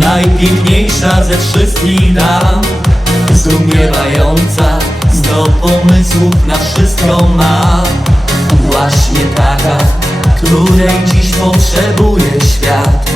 Najpiękniejsza ze wszystkich dam. Zdumiewająca Sto pomysłów na wszystko ma. Właśnie taka Której dziś potrzebuje świat.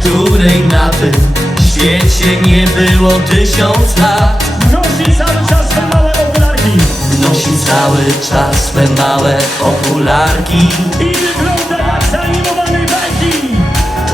Której na tym świecie nie było tysiąc lat. Nosi cały czas te małe okularki. Nosi cały czas swe małe okularki. I wygląda jak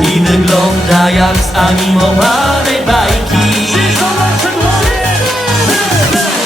I wygląda jak z animowanej bajki?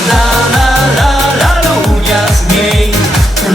La la la la lunia z niej.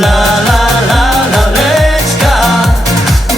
La la la la leczka.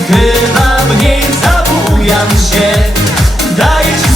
Chyba w niej zabujam się. Daję ci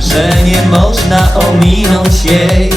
Że nie można ominąć jej.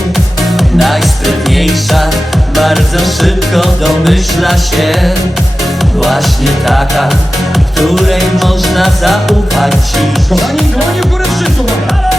Najsprytniejsza, bardzo szybko domyśla się. Właśnie taka, której można zaufać dziś. Kochani, dłonie w górę wszyscy uwaga.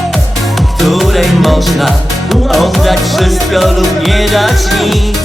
Której można oddać wszystko lub nie dać nic.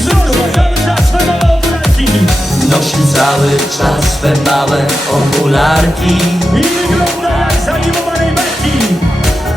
Nosi cały czas swe małe okularki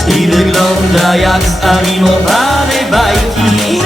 I wygląda jak z animowanej bajki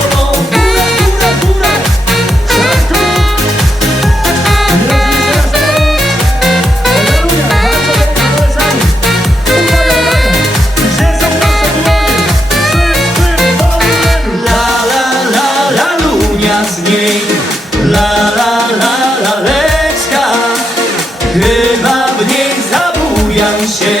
bujam się.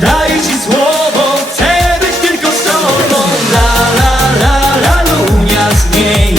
Daję ci słowo, chcę być tylko z tobą. La la la la lunia z niej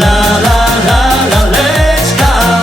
La la la la leczka.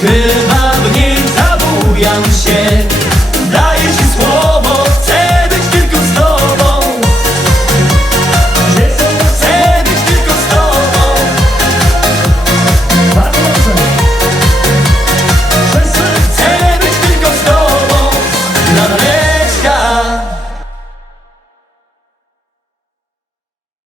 Chyba w niej zabujam się. Daję ci słowo.